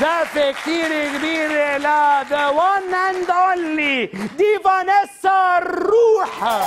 زقفة كتير كبيرة the one and only دي فانيسا الروح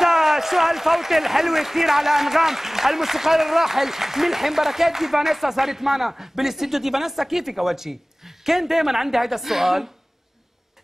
فانيسا شو هالفوتة الحلوة كثير على أنغام الموسيقار الراحل. ملحم بركات دي فانيسا صارت معنا بالاستديو دي فانيسا كيفك أول شيء؟ كان دائما عندي هذا السؤال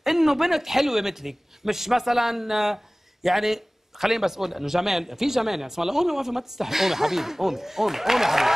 إنه بنت حلوة مثلك مش مثلا يعني خليني بس أقول إنه جمال في جمال يعني اسم الله قومي وقفي ما تستحي قومي حبيبي قومي قومي قومي حبيبي.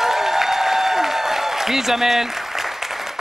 في جمال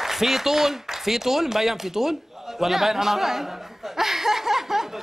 في طول في طول مبين في طول ولا مبين أنا؟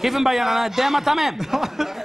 كيف مبين؟ أنا قدامها تمام.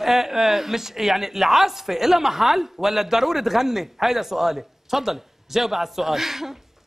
آه، آه، مش يعني العازفة لها محل ولا ضروري تغني؟ هيدا سؤالي. تفضلي جاوبي على السؤال.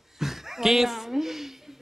كيف؟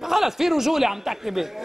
خلص في رجولة عم تحكي بيه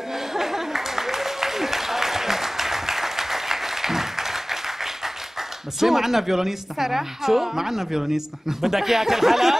بس ليه ما عندنا violoniste نحن؟ صراحة. شو؟ ما عندنا violoniste نحن. بدك إياها كل حلقة؟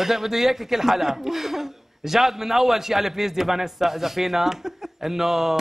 بده بده إياكي كل حلقة. جاد من أول شيء قال please دي فانيسا إذا فينا. انه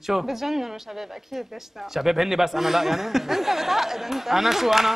شو؟ بتجننوا شباب أكيد ليش لا؟ شباب هني بس أنا لا يعني أنت بتعقد أنت. أنا شو أنا؟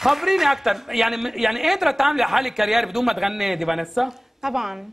خبريني أكثر يعني يعني قادره تعملي حالك career بدون ما تغني دي فانيسا؟ طبعا.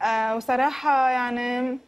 آه وصراحة يعني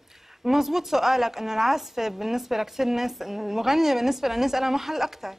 مزبوط سؤالك إنه العازفة بالنسبة لكثير ناس إنه المغنية بالنسبة للناس لها محل أكثر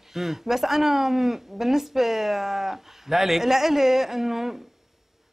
بس أنا م- بالنسبة آه، لا لك لإلي إنه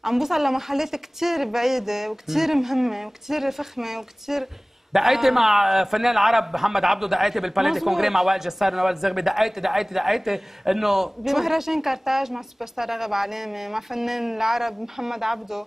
عم بوصل لمحلات كثير بعيدة وكثير مهمة وكثير فخمة وكثير دقيتي آه. مع فنان العرب محمد عبده؟ دقيتي بال Palais des مظبوط. Congrès مع وائل جسار ونوال الزغبي؟ دقيتي دقيتي دقيتي إنه بمهرجان كارتاج مع سوبر ستار راغب علامة مع فنان العرب محمد عبده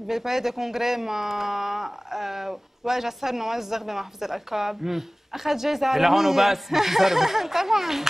بال Palais des Congrès مع آه، وائل جسار نوال الزغبي مع حفظ الألقاب. أخذ جايزة عالمية. لهون وبس طبعا.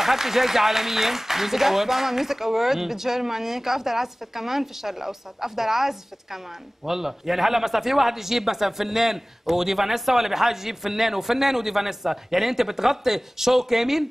اخذتي جائزه عالمية music award BAMA music award ب Germany كأفضل عازفة كمان في الشرق الأوسط أفضل عازفة كمان. والله. يعني هلا مثلا في واحد يجيب مثلا فنان ودي فانيسا ولا بحاجة يجيب فنان وفنان ودي فانيسا يعني أنت بتغطي شو كامل؟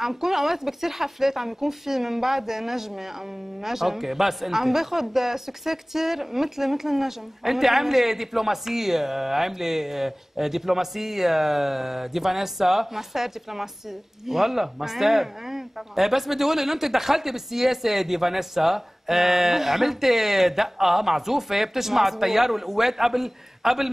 عم بكون أوقات بكثير حفلات عم بيكون في من بعد نجمة أم نجم. okay بس أنت. عم باخذ succès كثير مثل مثل النجم. أنت عاملة دبلوماسية عاملة دبلوماسية دي فانيسا. ماستر دبلوماسي والله ماستر. إيه إيه طبعا. آه، بس بدي أقول إنه أنت دخلتي بالسياسة دي فانيسا. آه، عملتي دقة معزوفة بتجمع. التيار والقوات قبل قبل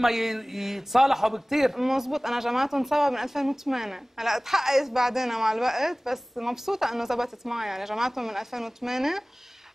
ما يتصالحوا بكثير مزبوط أنا جمعتهم سوا من 2008 هلأ تحققت بعدين مع الوقت بس مبسوطة إنه زبطت معي يعني جمعتهم من 2008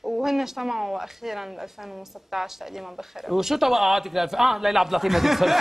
وهن اجتمعوا أخيرا ب 2016 تقريبا بخير وشو توقعاتك للف... آه ليلى عبد اللطيف هذيك sorry.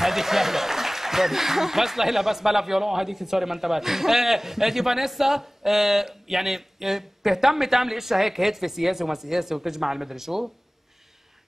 هذيك ليلى. بس ليلى بس بلا violon. هذيك sorry ما انتبهت. آه، آه، دي فانيسا آه، يعني آه، بتهتمي تعملي إشياء هيك هادفه سياسي وما سياسي وتجمع المدري شو؟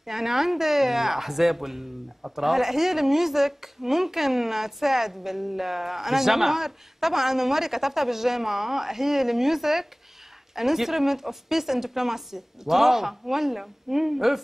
يعني عندي الأحزاب والأطراف. هلا هي ال music ممكن تساعد بال أنا. ال mémoire طبعا أنا mémoire ي كتبتها بالجامعة. هي ال music an instrument of peace and diplomacy. wow. ولا؟ مم.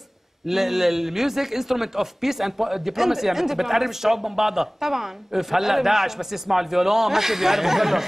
ال music instrument of peace and diplomacy يعني بتقرب الشعوب من بعضها. طبعا. اف هلا بتقرب داعش. بس يسمعوا ال violon ماشي بيقربوا كلهم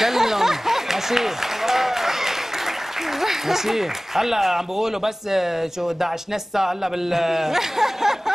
كلهم. ماشي. ماشي. هلا عم بيقولوا بس آه، شو داعش نسا هلا بال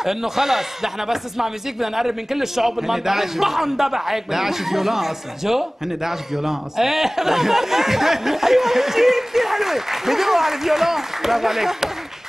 إنه خلص. نحن بس نسمع music بدنا نقرب من كل الشعوب المنطقة. داعش. ما حنذبح هيك داعش violent أصلا. جو هن داعش violent أصلا. إيه. أيوه شيء كثير حلوة. بدقوا على ال violon برافو عليك.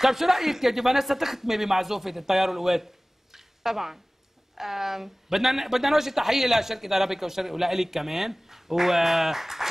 طيب شو رأيك يا فانيسا تختمي بمعزوفة التيار والقوات طبعا. بدنا بدنا نوجه تحية لشركه ارابيكا وشركه ولك كمان. و...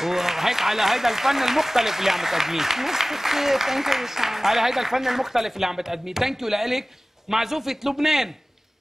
وهيك على هيدا الفن المختلف اللي عم بتقدميه. ميرسي كثير thank you هشام على هيدا الفن المختلف اللي عم بتقدميه. thank you لك معزوفة لبنان.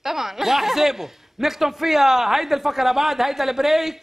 طبعا. واحزابه نختم فيها هيدا الفقرة بعد هيدا البريك.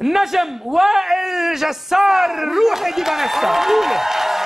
النجم وائل جسار. روحي دي فانيسا قولي